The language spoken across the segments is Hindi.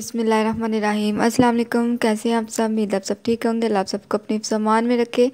बिसमीम वालेकुम कैसे हैं आप सब? उम्मीद आप सब ठीक होंगे। आप सबको अपने सामान में रखे।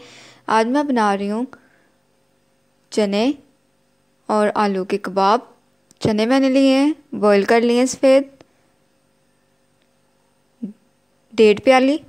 आज मैं बना रही हूँ चने और आलू के कबाब। चने मैंने लिए हैं बॉईल कर लिए हैं सफ़ेद। डेढ़ प्याली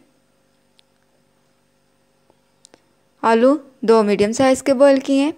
आलू, दो मीडियम साइज़ के बॉईल किए हैं।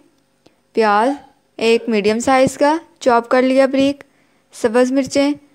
प्याज, एक मीडियम साइज़ का। चॉप कर लिया ब्रिक। सब्ज़ मिर्चें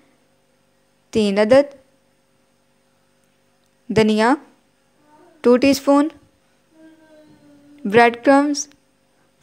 तीन अदद, धनिया two teaspoon bread crumbs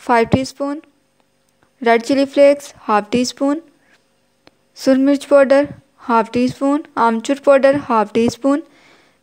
five teaspoon red chilli flakes half teaspoon सुर मिर्च पाउडर हाफ़ टी स्पून आमचूर पाउडर हाफ़ टी स्पून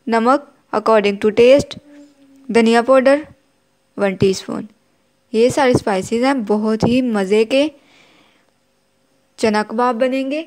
नमक अकॉर्डिंग टू टेस्ट धनिया पाउडर वन टीस्पून ये सारे स्पाइसेस हैं, बहुत ही मज़े के चना कबाब बनेंगे।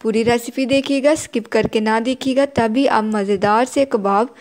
पूरी रेसिपी देखिएगा स्किप करके ना देखिएगा, तभी आप मज़ेदार से कबाब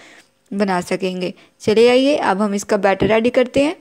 बना सकेंगे। चले आइए, अब हम इसका बैटर रेडी करते हैं।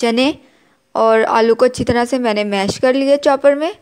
चने और आलू को अच्छी तरह से मैंने मैश कर लिया चॉपर में।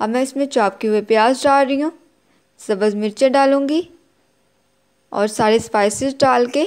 अब मैं इसमें चॉप किए हुए प्याज डाल रही हूँ, सब्ज़ मिर्चें डालूँगी और सारे स्पाइसेस डाल के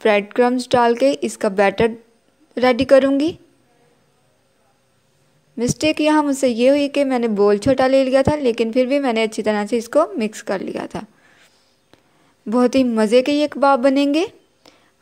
ब्रेड क्रम्स डाल के इसका बैटर रेडी करूँगी। मिस्टेक यहाँ मुझसे ये हुई कि मैंने बोल छोटा ले लिया था, लेकिन फिर भी मैंने अच्छी तरह से इसको मिक्स कर लिया था। बहुत ही मज़े के ये कबाब बनेंगे।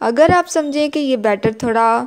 अगर आप समझें कि ये बैटर थोड़ा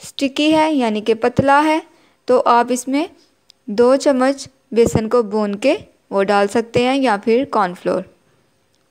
स्टिकी है, यानी कि पतला है तो आप इसमें दो चम्मच बेसन को भून के वो डाल सकते हैं, या फिर कॉर्नफ्लोर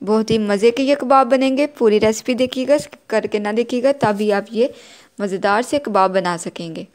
बहुत ही मज़े के ये कबाब बनेंगे। पूरी रेसिपी देखिएगा, करके ना देखिएगा, तभी आप ये मज़ेदार से कबाब बना सकेंगे।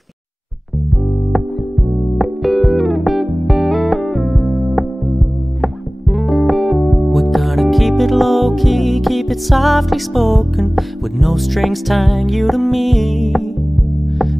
Softly spoken, with no strings tying you to me.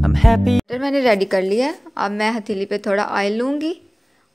I'm happy. तो मैंने रेडी कर लिया अब मैं हथेली पे थोड़ा ऑयल लूँगी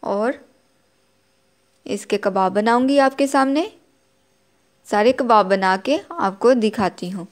और इसके कबाब बनाऊँगी आपके सामने सारे कबाब बना के आपको दिखाती हूँ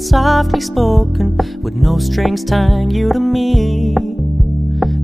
key, keep it softly spoken, with no strings tying you to me.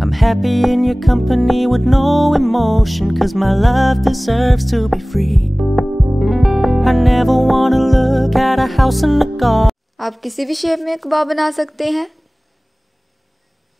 I'm happy in your company with no emotion, cause my love deserves to be free. I never wanna look at a house in the garden. आप किसी भी शेप में कबाब बना सकते हैं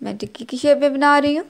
मैं टिक्की की शेप में बना रही हूँ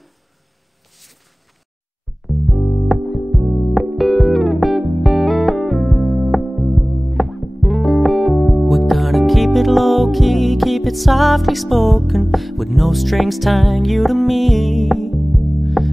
softly spoken, with no strings tying you to me.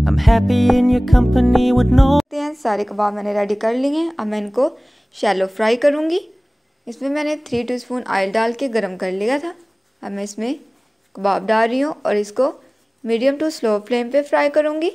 I'm happy in your company with no. सारे कबाब मैंने रेडी कर लिए हैं। अब मैं इनको शैलो फ्राई करूँगी। इसमें मैंने थ्री टी स्पून ऑयल डाल के गर्म कर लिया था। अब मैं इसमें कबाब डाल रही हूँ और इसको मीडियम टू स्लो फ्लेम पे फ्राई करूँगी।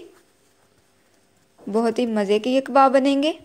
बहुत ही मज़े के ये कबाब बनेंगे।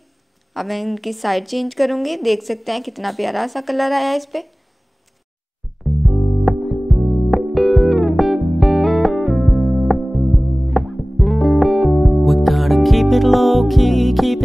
अब मैं इनकी साइड चेंज करूँगी। देख सकते हैं कितना प्यारा सा कलर आया इस पर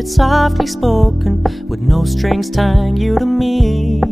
it softly spoken, with no strings tying you to me.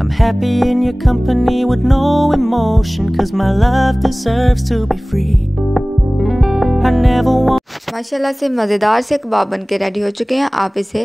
I'm happy in your company with no emotion, cause my love deserves to be free. I never want. माशाल्लाह से मज़ेदार से कबाब बन के रेडी हो चुके हैं आप इसे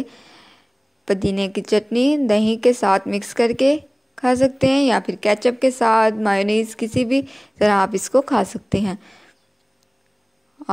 पुदीने की चटनी दही के साथ मिक्स करके खा सकते हैं या फिर केचप के साथ मायोनीज़ किसी भी तरह आप इसको खा सकते हैं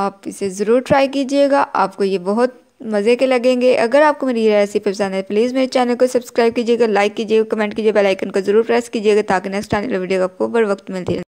आप इसे ज़रूर ट्राई कीजिएगा आपको ये बहुत मज़े के लगेंगे। अगर आपको मेरी रेसिपी पसंद है प्लीज़ मेरे चैनल को सब्सक्राइब कीजिएगा लाइक कीजिएगा कमेंट कीजिए बेल आइकन को ज़रूर प्रेस कीजिएगा, ताकि नेक्स्ट आने वाली वीडियो आपको बर वक्त मिलती रहे।